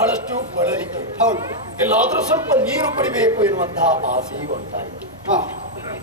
ಬಹಳಷ್ಟು ಬಳಲಿಕೆ ಹೌದು. ಎಲ್ಲಾದ್ರೂ ಸ್ವಲ್ಪ ನೀರು ಕುಡಿಬೇಕು ಎನ್ನುವಂತಹ ಆಸೆ ಉಂಟಾಯಿತು ಹಾ.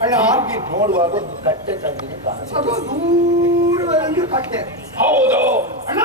ಅಣ್ಣ ಆಗಿ ನೋಡುವಾಗ ಒಂದು ಕಟ್ಟೆ ಕಣ್ಣಿಗೆ ಅದು ಕಾಣಿಸಿತು ದೂರದಲ್ಲಿ ಕಟ್ಟೆ. ಹೌದು. ಅಣ್ಣ!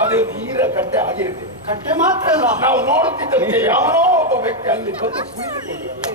ಅದೇ ನೀರ ಕಟ್ಟೆ ಆಗಿರುತ್ತೆ. ಕಟ್ಟೆ ಮಾತ್ರ ಅಲ್ಲ. ನಾವು ನೋಡುತ್ತಿದ್ದಂತೆ ಯಾರೋ ಒಬ್ಬ ವ್ಯಕ್ತಿ ಅಲ್ಲಿ ಬಂದು.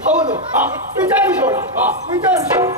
ಹೌದು. ವಿಚಾರಿಸೋಣ. ವಿಚಾರಿಸೋಣ.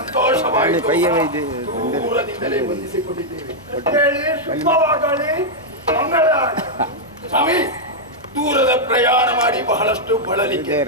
ಸಂತೋಷವಾಯಿತು. ದೂರದಿಂದಲೇ ಬಂಧಿಸಿಕೊಂಡಿದ್ದೇವೆ. ಹೇಳಿ ಶುಭವಾಗಲಿ ಮಂಗಳ ಸ್ವಾಮಿ ದೂರದ ಪ್ರಯಾಣ ಮಾಡಿ ಬಹಳಷ್ಟು ಬಳಲಿಕೆ.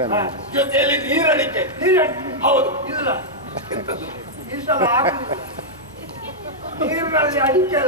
ಜೊತೆಯಲ್ಲಿ ನೀರಡಿಕೆ. ಹೌದು. ಇಲ್ಲ. ನೀರಿನಲ್ಲಿ ಅಡಿಕೆ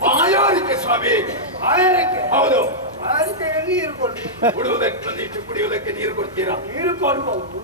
ಬಾಯಾರಿಕೆ ಸ್ವಾಮಿ. ಬಾಯಾರಿಕೆ. ಹೌದು. ಆಯರಿಕೆಗೆ ನೀರು ಕೊಡ್ಬೇಕು ಕುಡಿಯುವುದಕ್ಕೆ ಬಂದಿಟ್ಟು ಕುಡಿಯುವುದಕ್ಕೆ ನೀರು ಕೊಡ್ತೀರಾ? ನೀರು ಕೊಡ್ಬೋದು.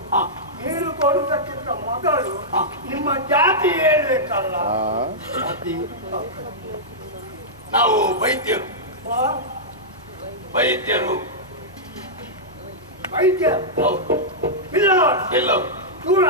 ಹಾ. ನೀರು ಕೊಡುವುದಕ್ಕಿಂತ ಮೊದಲು ನಿಮ್ಮ ಜಾತಿ ಹೇಳ್ಬೇಕಲ್ಲ. ಜಾತಿ ನಾವು ವೈದ್ಯರು. ವೈದ್ಯರು. ವೈದ್ಯರು? ಇಲ್ಲ. ಎಲ್ಲ ದೂರ.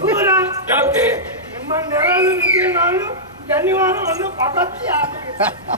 ದೂರ. ಯಾಕೆ? ನಿಮ್ಮ ನೆರಳಿಗೆ ನಾನು ಜನಿವಾರವನ್ನು ಅಗತ್ಯ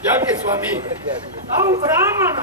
ಯಾಕೆ ಸ್ವಾಮಿ? ನಾವು ಬ್ರಾಹ್ಮಣ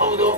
ಹೌದು.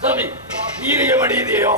ಸ್ವಾಮಿ ನೀರಿಗೆ ಮಡಿ ಇದೆಯೋ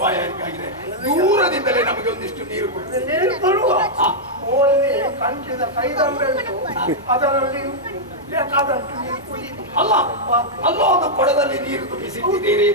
ಬಾಯಾರಿಕೆ ಆಗಿದೆ ದೂರದಿಂದಲೇ ನಮಗೆ ಒಂದಿಷ್ಟು ನೀರು ಕೊಡಿ. ನೀರು ಕೊಡುವ ಕಂಚಿದ ಕೈದಂಬೆ ಅದರಲ್ಲಿ ಬೇಕಾದಷ್ಟು ನೀರು ಕುಡಿ. ಅಲ್ಲ ಅಲ್ಲ ಒಂದು ಕೊಡದಲ್ಲಿ ನೀರು ತುಂಬಿಸಿಟ್ಟಿದ್ದೀರಿ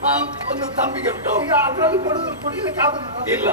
ಆ, ಒಂದು ತಂಬಿಗೆ ಉಂಟು. ಈಗ ಅದರಲ್ಲಿ ಕೊಡುದು ಕುಡಿಲಿಕ್ಕೆ ಆಗುದಿಲ್ಲ. ಇಲ್ಲ.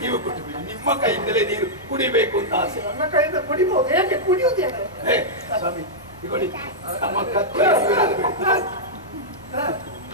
ನೀವು ಕೊಟ್ಟು ನಿಮ್ಮ ಕೈಯಿಂದಲೇ ನೀರು ಕುಡಿಬೇಕು ಅಂತ ಆಸೆ. ನನ್ನ ಕೈಯಿಂದ ಕುಡಿಬಹುದು ಹೇಗೆ ಕುಡಿಯೋದೆ ಏ, ಸ್ವಾಮಿ ಇಗೊಳ್ಳಿ. ನಮ್ಮ ಕತ್ತೆ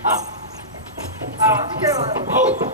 ಹಾ ಹೌದು.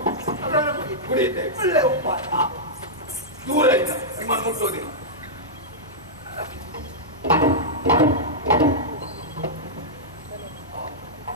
ಕುಡಿಯುತ್ತೆ ಒಳ್ಳೆ ಉಪ್ಪ. ದೂರ ಇಲ್ಲ. ನಿಮ್ಮನ್ನು ಮುಟ್ಟುವುದಿಲ್ಲ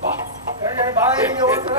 ಬಾ. ಹೇಗೆ ಬಾಯಿಗೆ ಹೋದ್ರ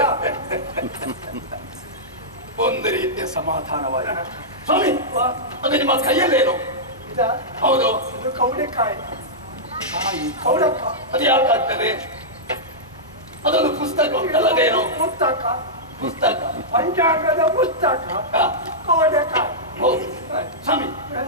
ಒಂದು ರೀತಿಯ ಸಮಾಧಾನವಾದ ಸ್ವಾಮಿ ಅದು ನಿಮ್ಮ ಕೈಯಲ್ಲೇನು ಇದ ಹೌದು ಇದು ಕೌಡೆಕಾಯಿ ಕೌಡಕಾಯಿ ಅದು ಯಾಕಾಗ್ತದೆ ಅದೊಂದು ಪುಸ್ತಕ ಉಂಟಲ್ಲದೇನು ಪುಸ್ತಕ ಪುಸ್ತಕ ಪಂಚಾಂಗದ ಪುಸ್ತಕ ಹಾ, ಕೌಡೆಕಾಯಿ ಹೌದು ಸ್ವಾಮಿ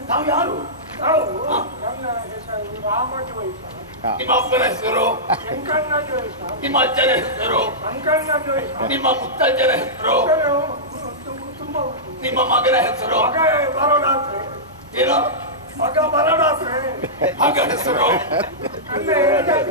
ತಾವು ಯಾರು? ನಾವು ನನ್ನ ಹೆಸರು ನಿಮ್ಮ ಅಪ್ಪನ ಹೆಸರು? ವೆಂಕಣ್ಣ ಜೋಯಿಸ ನಿಮ್ಮ ಅಜ್ಜನ ಹೆಸರು? ಅಂಕಣ್ಣ ಜೋಯಿಸ ನಿಮ್ಮ ಮುತ್ತಜ್ಜನ ಹೆಸರು? ತುಂಬಾ ಉಂಟು. ನಿಮ್ಮ ಮಗನ ಹೆಸರು? ಮಗ ಬರೋಡಾತ್ರೆ ಏನು? ಮಗ ಬರೋಡಾತ್ರೆ ಮಗ ಹೆಸರು?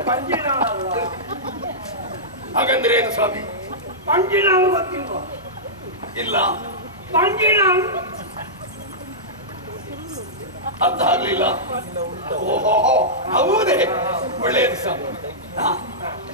ಪಂಜಿನಾಳಲ್ಲ ಹಾಗಂದ್ರೆ ಏನು ಸ್ವಾಮಿ? ಪಂಜಿನ ಗೊತ್ತಿಲ್ವಾ? ಇಲ್ಲ. ಪಂಜಿನಾಳು ಅರ್ಥ ಆಗ್ಲಿಲ್ಲ. ಓಹೋ ಹೌದೇ ಒಳ್ಳೆಯದು ಸ್ವಾಮಿ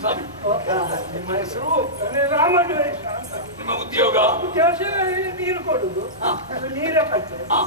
ಸ್ವಾಮಿ. ನಿಮ್ಮ ಹೆಸರು? ನಿಮ್ಮ ಉದ್ಯೋಗ? ನೀರು ಕೊಡುದು ನೀರ ಕಟ್ಟೆ ಹಾ,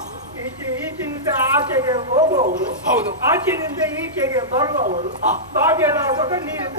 ಈಚೆ ಈಚಿನಿಂದ ಆಚೆಗೆ ಹೋಗುವವರು ಹೌದು. ಆಚೆನಿಂದ ಈಚೆಗೆ ಬರುವವರು. ಬಾಗಿಲಾಗುವಾಗ ನೀರು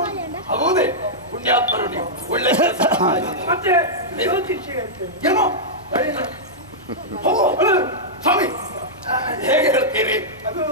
ಹೌದೇ ಪುಣ್ಯಾತ್ಮರು ನೀವು. ಒಳ್ಳೆ ಮತ್ತೆ ಜ್ಯೋತಿಷ್ಯ ಏನು? ಸ್ವಾಮಿ ಹೇಗೆ ಹೇಳ್ತೀರಿ ಅದು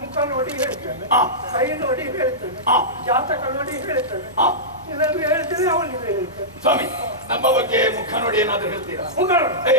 ಮುಖ ನೋಡಿ ಹೇಳ್ತೇನೆ. ಹಾ. ಕೈ ನೋಡಿ ಹೇಳ್ತೇನೆ. ಹಾ. ಜಾತಕ ನೋಡಿ ಹೇಳ್ತೇನೆ. ಹಾ, ಇದನ್ನು ಹೇಳ್ತೇನೆ ಅವನಿಗೆ ಹೇಳ್ತೇನೆ. ಸ್ವಾಮಿ ನಮ್ಮ ಬಗ್ಗೆ ಮುಖ ನೋಡಿ ಏನಾದ್ರೂ ಹೇಳ್ತೀರಾ? ಮುಖ ನೋಡಿ.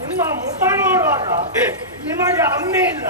ನಿಮ್ಮ ಮುಖ ನೋಡುವಾಗ ಏ, ನಿಮಗೆ ಅಮ್ಮೆ ಇಲ್ಲ.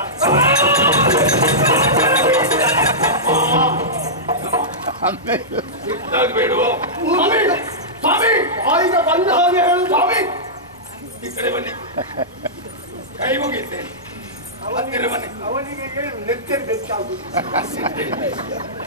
ಸಿಟ್ಟಾಗ್ಬೇಡುವ ಸ್ವಾಮಿ ಸ್ವಾಮಿ. ಆಯ್ದ ಬಂದ ಹಾಗೆ ಹೇಳು. ಸ್ವಾಮಿ. ಈ ಕಡೆ ಬನ್ನಿ. ಕೈ ಹತ್ತಿರ ಬನ್ನಿ. ಅವನಿಗೆ.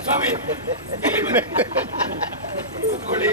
ಸ್ವಾಮಿ ಇಲ್ಲಿ ಬನ್ನಿ. ಕೂತ್ಕೊಳ್ಳಿ.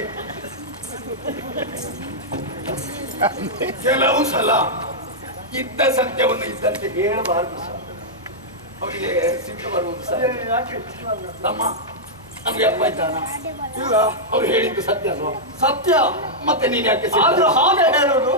ಕೆಲವು ಸಲ ಇದ್ದ ಸತ್ಯವನ್ನು ಇದ್ದಂತೆ ಹೇಳಬಾರದು ಸರ್. ಅವರಿಗೆ ಸಿಟ್ಟು ಬರುವುದು ಸರ್. ತಮ್ಮ ನಮ್ಗೆ ಅಪ್ಪ ಇದ್ದಾನ? ಅವ್ರು ಹೇಳಿದ್ದು ಸತ್ಯ ಅಲ್ವಾ? ಸತ್ಯ ಮತ್ತೆ ನೀನ್ ಯಾಕೆ? ಆದ್ರೂ ಹಾಗೆ ಹೇಳುದು?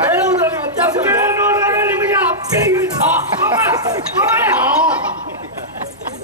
ಹೇಳುವುದರಲ್ಲಿ ವ್ಯತ್ಯಾಸ ನೋಡಿದಾಗ ನಿಮಗೆ ಅಪ್ಪೆ ಆ,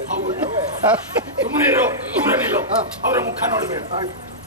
ಹೌದು. ಸುಮ್ಮನೆ ಇರೋ ನಿಲ್ಲೋ. ಅವರ ಮುಖ ನೋಡಬೇಡ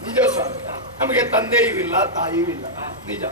ನಿಜ ಸರ್ ನಮಗೆ ತಂದೆಯೂ ಇಲ್ಲ ತಾಯಿಯೂ ಇಲ್ಲ. ನಿಜ.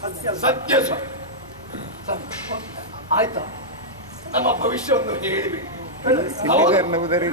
ಸತ್ಯ ಸತ್ಯ. ಸತ್ಯ ಸ್ವಾಮಿ, ಆಯ್ತಾ? ನಮ್ಮ ಭವಿಷ್ಯವನ್ನು ಹೇಳಿಬಿಡಿ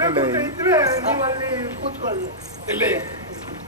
ಬೇಕು ಇದ್ರೆ ನೀವಲ್ಲಿ ಕೂತ್ಕೊಳ್ಳಿ. ಇಲ್ಲೇ.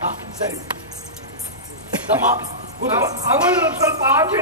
ಆ, ಸರಿ. ನಮ್ಮ ಅವನು ಸ್ವಲ್ಪ ಆಚೆ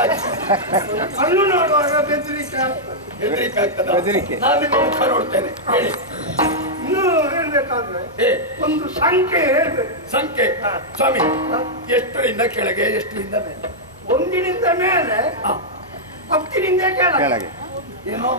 ಆಯ್ತು. ಕಣ್ಣು ನೋಡುವಾಗ ಬೆದರಿಕೆ ಆಗ್ತದೆ. ಹೆದರಿಕೆ ನಾನು ಮುಖ ನೋಡ್ತೇನೆ ಹೇಳಿ. ಇನ್ನು ಹೇಳ್ಬೇಕಾದ್ರೆ ಏ ಒಂದು ಸಂಖ್ಯೆ ಹೇಳ್ಬೇಕು. ಸಂಖ್ಯೆ? ಸ್ವಾಮಿ ಎಷ್ಟರಿಂದ ಕೆಳಗೆ ಎಷ್ಟರಿಂದ ಮೇಲೆ? ಒಂದಿನಿಂದ ಮೇಲೆ? ಹತ್ತಿನಿಂದ ಕೆಳಗೆ? ಕೆಳಗೆ. ಏನೋ?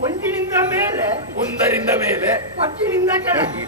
ಒಂದಿನಿಂದ ಮೇಲೆ? ಒಂದರಿಂದ ಮೇಲೆ? ಹತ್ತಿನಿಂದ ಕೆಳಗೆ.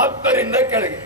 ಹತ್ತರಿಂದ ಕೆಳಗೆ.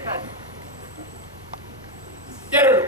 ಎರಡು.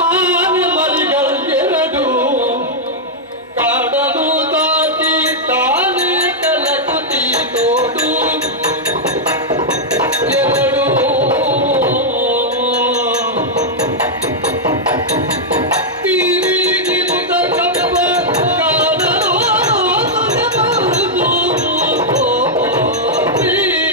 ಆನೆ ಮರಿಗಳು ಎರಡು ಕಾಡಲು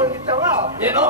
ಮಾಸ ಮಾಡಿಕೊಂಡಿದ್ದವ? ಏನೋ?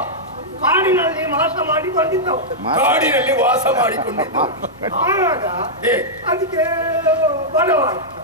ಕಾಡಿನಲ್ಲಿ ಮಾಡಿ ಮಾಡಿಕೊಂಡಿದ್ದವು. ಕಾಡಿನಲ್ಲಿ ವಾಸ ಮಾಡಿಕೊಂಡಿದ್ದ ಆಗ ಏ. ಅದಕ್ಕೆ ಬಡವಾಗ್ತದೆ.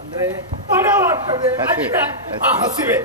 ಅಂದ್ರೆ? ಬಡವಾಗ್ತದೆ. ಹಸಿವೆ.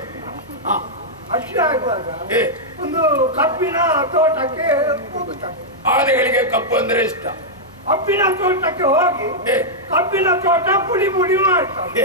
ಹಸಿ ಅಷ್ಟೇ ಆಗುವಾಗ ಏ. ಒಂದು ಕಬ್ಬಿನ ತೋಟಕ್ಕೆ ಹೋಗುತ್ತಾರೆ. ಆನೆಗಳಿಗೆ ಕಪ್ಪು ಅಂದ್ರೆ ಇಷ್ಟ. ಕಬ್ಬಿನ ತೋಟಕ್ಕೆ ಹೋಗಿ ಕಬ್ಬಿನ ತೋಟ ಪುಡಿ ಪುಡಿ ಮಾಡ್ತಾರೆ.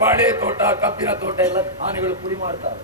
ಬಾಳೆ ತೋಟ ಕಬ್ಬಿನ ತೋಟ ಎಲ್ಲ ಆನೆಗಳು ಪುಡಿ ಮಾಡ್ತಾರೆ.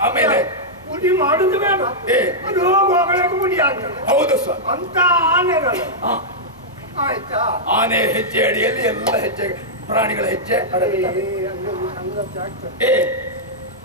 ಆಮೇಲೆ ಪುಡಿ ಮಾಡುದು ಬೇಡ. ಏ. ಅದು ಹೋಗುವಾಗಲೇ ಪುಡಿ ಆಗ್ತದೆ. ಹೌದು ಸರ್. ಅಂತ ಆನೆಗಳು. ಆಯ್ತಾ? ಆನೆ ಹೆಜ್ಜೆ ಅಡಿಯಲ್ಲಿ ಎಲ್ಲ ಹೆಜ್ಜೆ ಪ್ರಾಣಿಗಳ ಹೆಜ್ಜೆ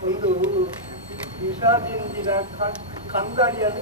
ಒಂದು ವಿಷಾದಿಂದಿನ ಕಂದಡಿಯನ್ನು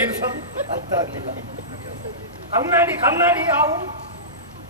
ಏನು ಸರ್ ಅರ್ಥ ಆಗ್ಲಿಲ್ಲ. ಕನ್ನಡಿ ಕನ್ನಡಿ ಯಾವು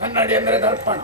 ಕನ್ನಡಿ ಅಂದ್ರೆ ದರ್ಪಣ.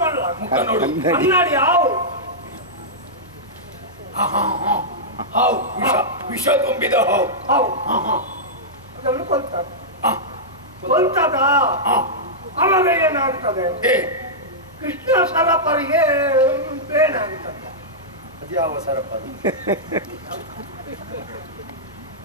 ಬಲ್ಲ ಮುಖ ನೋಡು. ಕನ್ನಡಿ. ಯಾವು ಹಾವು. ವಿಷ ವಿಷ ತುಂಬಿದ ಹಾವು. ಹೌದು ಹಾ ಹಾ. ಅದನ್ನು ಕೊಲ್ತಾರೆ. ಕೊಲ್ತದ? ಹಾ. ಅವಾಗ ಏನಾಗ್ತದೆ? ಕೃಷ್ಣ ಸರಪರಿಗೆ ಬೇನಾಗ್ತದೆ ಅದ್ಯಾವ ಸರಪರಿ?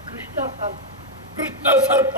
ಕೃಷ್ಣ ಸರ- ಕೃಷ್ಣ ಸರ್ಪ.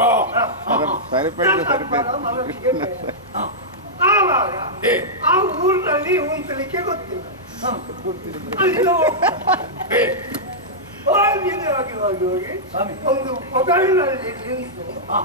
ಆವಾಗ ಆ ಊರಿನಲ್ಲಿ ಉಂಟಲಿಕ್ಕೆ ಗೊತ್ತಿಲ್ಲ. ಒಂದು ಮೊದಲಿನಲ್ಲಿ ನಿಂತು ಹಾ.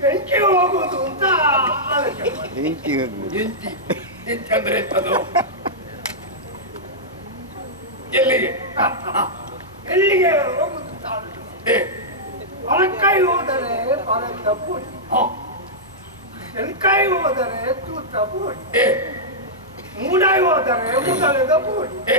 ಬೆಂಕಿ ಹೋಗುವುದು ಅಂತ ಆಲೋಚನೆ ಬೆಂಕಿ ಬೆಂಕಿ. ಅಂದ್ರೆ ಎಂತದು? ಎಲ್ಲಿಗೆ. ಎಲ್ಲಿಗೆ ಹೋಗುದು ಹೊಲಕ್ಕೈ ಹೋದರೆ ಪೂಜೆ ಹಾ. ತೆಲಕಾಯಿ ಹೋದರೆ ತೂತ ಏ. ಮೂಡಾಯಿ ಹೋದರೆ ಮುದಲದ ಏ.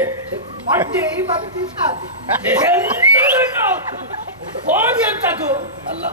ಮಡ್ಡಿ ಭಕ್ತಿ ಸಾಧಿ. ಹೋಗಿ ಅಂತದ್ದು ಅಲ್ಲ.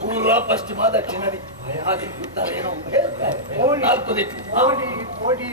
ಪೂರ್ವ ಪಶ್ಚಿಮ ದಕ್ಷಿಣ ದಿಕ್ಕು. ಹಾಗೆ ಇದ್ದಾರೇನೋ ಅಂತ ಹೇಳ್ತಾರೆ. ನಾಲ್ಕು ದಿಕ್ಕು. ಓಡಿ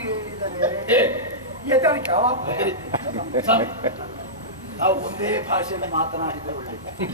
ನಾವು ಒಂದೇ ಭಾಷೆಯಲ್ಲಿ ಮಾತನಾಡಿದ್ರೆ ಒಳ್ಳೆಯದು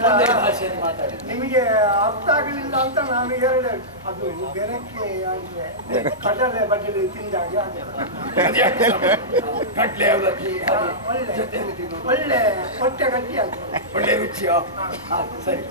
ಒಂದೇ ಭಾಷೆಯನ್ನು ಮಾತಾಡಿದ್ರೆ. ನಿಮಗೆ ಅರ್ಥ ಆಗಲಿಲ್ಲ ಅಂತ ನಾನು ಹೇಳಿದೆ. ಅದು ಬೆರಕೆ ಅಂದ್ರೆ ಕಡಲೆ ಬಡ್ಡಿ ತಿಂದಾಗ ಕಡಲೆ? ಅವಲಕ್ಕಿ ಒಳ್ಳೆ ಜೊತೆಯಲ್ಲಿ ತಿನ್ನೋದು. ಒಳ್ಳೆ ಹೊಟ್ಟೆ ಗಟ್ಟಿ ಆಗ್ತದೆ ಒಳ್ಳೆ ರುಚಿಯ ಸರಿ.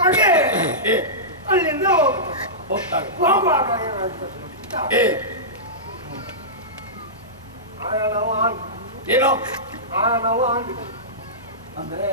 ಹಾಗೆ ಅಲ್ಲಿಂದ ಹೋಗ್ತಾರೆ ಹೋಗುವಾಗ ಏನಾಗ್ತದೆ? ಏ. ಏನೋ? ಅಂದ್ರೆ?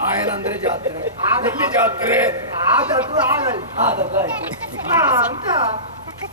ಆಯನ ಅಂದ್ರೆ ಜಾತ್ರೆ. ಆಗಲಿ ಎಲ್ಲಿ ಜಾತ್ರೆ? ಆದದ್ದು ಆಗಲ್ಲ ಆದದ್ದಾಯ್ತು ಹಾ ಅಂತ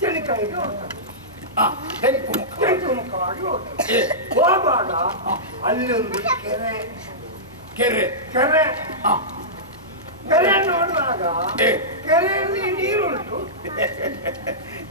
ಚಳಿಕಾಯಿಗೆ ಹೋಗ್ತದೆ ಹಾ ತೆಂಕು ಮುಖ ಕೆಂಪು ಮುಖವಾಗಿ ಹೋಗ್ತದೆ ಏ ಅಲ್ಲೊಂದು ಕೆರೆ. ಕೆರೆ. ಕೆರೆ. ಕೆರೆ ನೋಡುವಾಗ ಕೆರೆಯಲ್ಲಿ ನೀರುಂಟು.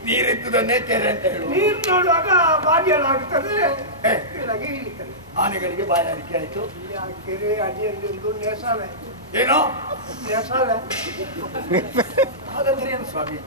ನೀರಿದ್ದುದನ್ನೇ ಕೆರೆ ಅಂತ ಹೇಳುವ ನೀರು ನೋಡುವಾಗ ಬಾಗಿಯಲಾಗುತ್ತದೆ ಏ. ಕೆಳಗೆ ಇಳಿತದೆ ಆನೆಗಳಿಗೆ ಬಾಯಾರಿಕೆ ಆಯ್ತು. ಕೆರೆ ಅಡಿಯಲ್ಲಿಂದು ನೆಸಾಲೆ. ಏನೋ? ನೇಸಾಲೆ. ಹಾಗಾದ್ರೆ ಏನು ಸ್ವಾಮಿ?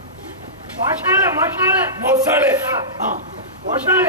ಮೊಸಳೆ ಹಾ.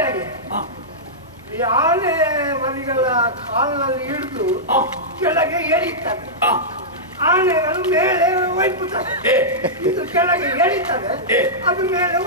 ಆಗಿ ಹಾ. ಈ ಆನೆ ಮರಿಗಳ ಕಾಲಿನಲ್ಲಿ ಹಿಡಿದು ಕೆಳಗೆ ಎಳಿತದೆ ಆನೆಗಳು ಮೇಲೆ ಏ. ಇದು ಕೆಳಗೆ ಎಳಿತದೆ. ಅದು ಮೇಲೆ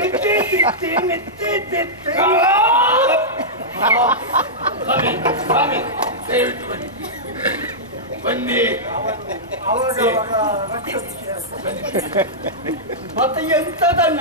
ನಿತ್ತಿ ತಿತ್ತಿ ನಿತ್ತಿ ತಿತ್ತಿ ಬನ್ನಿ. ಮತ್ತೆ ಎಂತದನ್ನ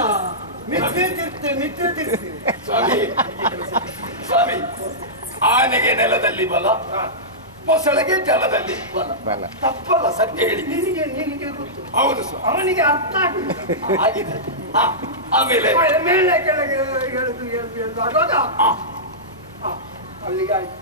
ಮಿತ್ರ ತಿರ್ತಿ ತಿರ್ತಿ ಸ್ವಾಮಿ ಸ್ವಾಮಿ ಆನೆಗೆ ನೆಲದಲ್ಲಿ ಬಲ. ಮೊಸಳೆಗೆ ಜಲದಲ್ಲಿ ಬಲ. ತಪ್ಪಲ್ಲ ಸತ್ಯ ಹೇಳಿ. ನಿನಗೆ ನಿನಗೆ ಗೊತ್ತು. ಹೌದು ಸರ್. ಅವನಿಗೆ ಅರ್ಥ ಆಗಿದೆ. ಆಮೇಲೆ? ಮೇಲೆ ಕೆಳಗೆ ಹೇಳುದು ಹೇಳುದು ಅಲ್ಲಿಗೆ ಆಯ್ತು.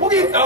ಮುಗೀತು.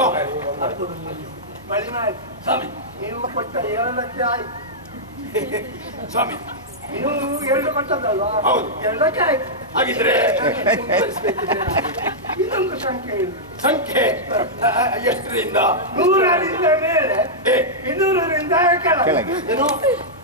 ಬಳಿನ ಆಯ್ತು ಸ್ವಾಮಿ. ನೀವು ಕೊಟ್ಟ ಏಳಕ್ಕೆ ಆಯ್ತು. ಸ್ವಾಮಿ ನೀವು ಎರಡು ಕೊಟ್ಟದಲ್ವಾ ಹೌದು. ಎರಡಕ್ಕೆ ಆಯ್ತು. ಹಾಗಿದ್ರೆ ಇನ್ನೊಂದು ಸಂಖ್ಯೆ ಇದೆ. ಸಂಖ್ಯೆ ಎಷ್ಟರಿಂದ? ನೂರರಿಂದ ಮೇಲೆ ಏ. ಇನ್ನೂರರಿಂದ ಕೆಳಗೆ. ಕೆಳಗೆ. ಏನು?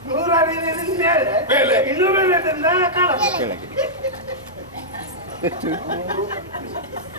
ನೂರರಿಂದ ಮೇಲೆ ಮೇಲೆ. ಇನ್ನೂರರಿಂದ ಕೆಳಗೆ. ಕೆಳಗೆ.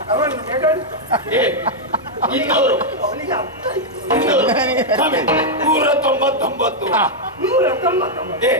ಅವನು ಇನ್ನೂರು ಅವನಿಗೆ ಅರ್ಥ ಇನ್ನೂರು ನೂರ ತೊಂಬತ್ತೊಂಬತ್ತು ನೂರ ತೊಂಬತ್ತೊಂಬತ್ತು. ಏ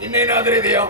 ಇನ್ನೇನಾದ್ರೂ ಇದೆಯೋ?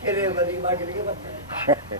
ಕೆರೆ ಬದಿ ಬಾಗಿಲಿಗೆ ಬರ್ತದೆ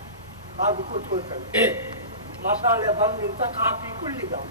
ಹಾಗೂ ಕೂತ್ಕೊಳ್ತಾರೆ ಮಸಾಲೆ ಬಂದಿಂತ ಕಾಫಿ ಕುಳ್ಳಿದವು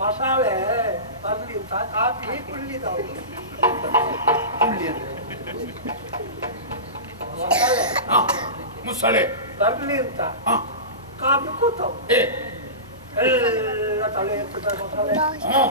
ಮಸಾಲೆ ಅಂತ ಕಾಫಿ ಕುಳ್ಳಿದವು ಹುಳ್ಳಿ ಅಂದ್ರೆ? ಮಸಾಲೆ ಮುಸಳೆ ಬರ್ಲಿ ಅಂತ ಕಾಫಿ ಕೂತವು. ಎಲ್ಲ ತಲೆ ಹಾ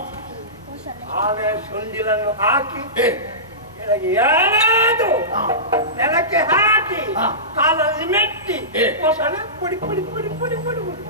ಆಮೇಲೆ ಸುಂಡಿಲನ್ನು ಹಾಕಿ ಏ. ಕೆಳಗೆ ನೆಲಕ್ಕೆ ಹಾಕಿ ಕಾಲಲ್ಲಿ ಮೆಟ್ಟಿ. ಮೊಸಳೆ ಪುಡಿ ಪುಡಿ ಪುಡಿ ಪುಡಿ ಪುಡಿ ಪುಡಿ.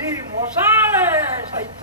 ಈ ಮೊಸಳೆ ಸಹಿತ.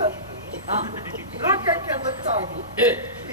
ಲೋಕಕ್ಕೆ ಗೊತ್ತಾಗಿ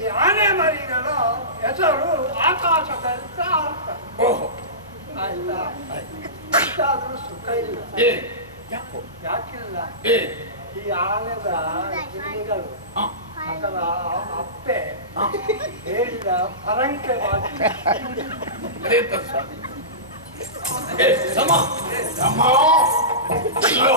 ಈ ಆನೆ ಮರಿಗಳ ಹೆಸರು ಸಾರ್ತದೆ ಓಹೋ. ಆಯ್ತಾ? ಸುಖ ಇಲ್ಲ. ಯಾಕೋ? ಯಾಕಿಲ್ಲ? ಈ ಆನೆದ ಗಿಣಿಗಳು ಹಾ ಅದರ ಅಪ್ಪೆ ಹೇಳಿದ ಪರಂಕೆ.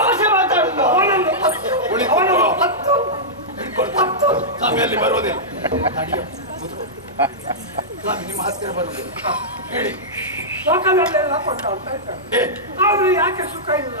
ಭಾಷೆ ಮಾತಾಡುದು ಅವನನ್ನು ಹತ್ತು. ಹತ್ತು. ಹಿಡ್ಕೊಳ್ತು. ಹತ್ತು. ಸ್ವಾಮಿ ಅಲ್ಲಿ ಬರೋದಿಲ್ಲ ಸ್ವಾಮಿ ನಿಮ್ಮ ಹತ್ತಿರ ಬರುವುದಿಲ್ಲ. ಹೇಳಿ. ಲೋಕದಲ್ಲೆಲ್ಲ ಕೊಂಡೋಗ್ತಾ ಇದ್ದಾರೆ ಆದ್ರೆ ಯಾಕೆ ಸುಖ ಇಲ್ಲ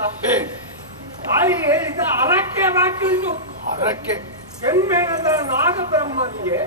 ತಾಯಿ ಹೇಳಿದ ಅರಕ್ಕೆ. ಬಾಕಿಲು ಅರಕ್ಕೆ ಕೆಮ್ಮೇಣದ ನಾಗಬ್ರಹ್ಮನಿಗೆ.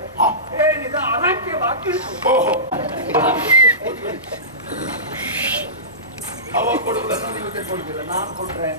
ಹೇಳಿದ ಅರಕ್ಕೆ ಓಹೋ. ಅವ ಕೊಡುವುದನ್ನು ನೀವು ತೆಗೆದುಕೊಳ್ತೀರ ನಾನು ಕೊಟ್ರೆ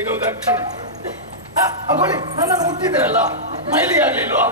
ಇದು ದಕ್ಷಿಣ. ನನ್ನನ್ನು ಮುಟ್ಟಿದ್ರಲ್ಲ ಮೈಲಿಗೆ ಆಗ್ಲಿಲ್ವಾ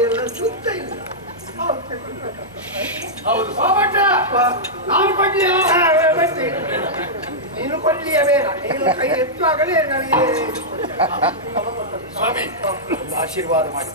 ಎಲ್ಲ ಸುತ್ತ ಇಲ್ಲ ಹೌದು, ತೆಗೊಳ್ಬೇಕಂತ. ನಾನು ಕೊಡ್ಲಿಯಾ? ನೀನು ಕೊಡ್ಲಿಯ ಬೇಡ ನೀನು ಕೈ ಎತ್ತುವಾಗಲೇ ನನಗೆ ಇದು ಸ್ವಾಮಿ ಆಶೀರ್ವಾದ ಮಾಡಿ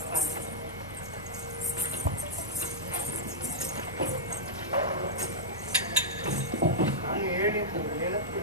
ನಾನು ಹೇಳಿದ್ದು ಹೇಳುತ್ತೆ.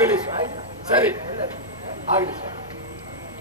ಆಗಲಿ ಸ್ವಾಮಿ ಸರಿ. ಆಗಲಿ ಸ್ವಾಮಿ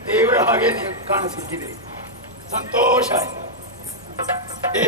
ದೇವರ ಹಾಗೆ ನೀವು ಕಾಣ ಸಿಕ್ಕಿದ್ರಿ ಸಂತೋಷ ಆಯ್ತು. ಏ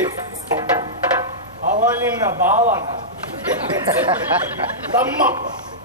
ಅವನಿನ್ನ ಭಾವನ. ತಮ್ಮ.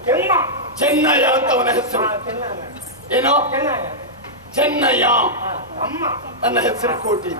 ಚೆನ್ನ. ಚೆನ್ನಯ್ಯ ಅಂತ ಅವನ ಹೆಸರು. ಏನೋ? ಚೆನ್ನಯ್ಯ. ಚೆನ್ನಯ್ಯ. ಅಮ್ಮ ನನ್ನ ಹೆಸರು ಕೋಟಿ.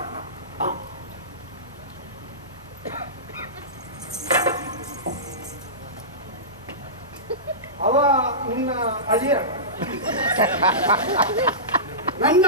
ನಿನ್ನ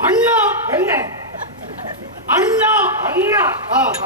ಅಣ್ಣ ನನ್ನ ಅಣ್ಣ. ಅಣ್ಣ. ಅಣ್ಣ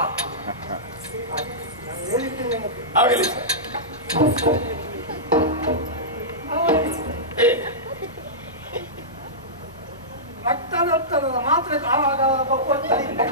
ನಿನಗೆ. ಆಗಲಿ ಮಾತ್ರೆ ಆವಾಗ ಕೊಡ್ತಾ ಇದ್ದೆ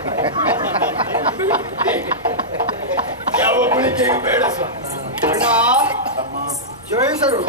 ಯಾವ ಗುಳಿಗೆಯೂ ಬೇಡ ಸ್ವಾಮಿ ಅಣ್ಣ ಜೋಯಿಸರು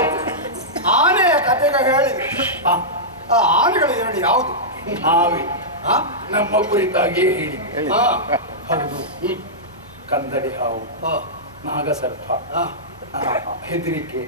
ಆನೆಯ ಕಥೆಗೆ ಹೇಳಿದ್ರು ಆ, ಆ ಆನೆಗಳು ಎರಡು ಯಾವುದು ಆವಿ ಆ? ನಮ್ಮ ಕುರಿತಾಗಿ ಹೇಳಿ. ಹೌದು. ಕಂದಡಿ ಹಾವು. ನಾಗಸರ್ಪ. ಹೆದರಿಕೆ.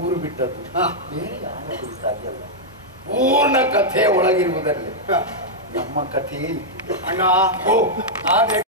ಊರು ಬಿಟ್ಟದ್ದು. ಬೇರೆ ಯಾರ ಕುರಿತಾಗಿ ಅಲ್ಲ. ಪೂರ್ಣ ಕಥೆ ಒಳಗಿರುವುದರಲ್ಲಿ. ನಮ್ಮ ಕಥೆಯೇ ಅಣ್ಣ.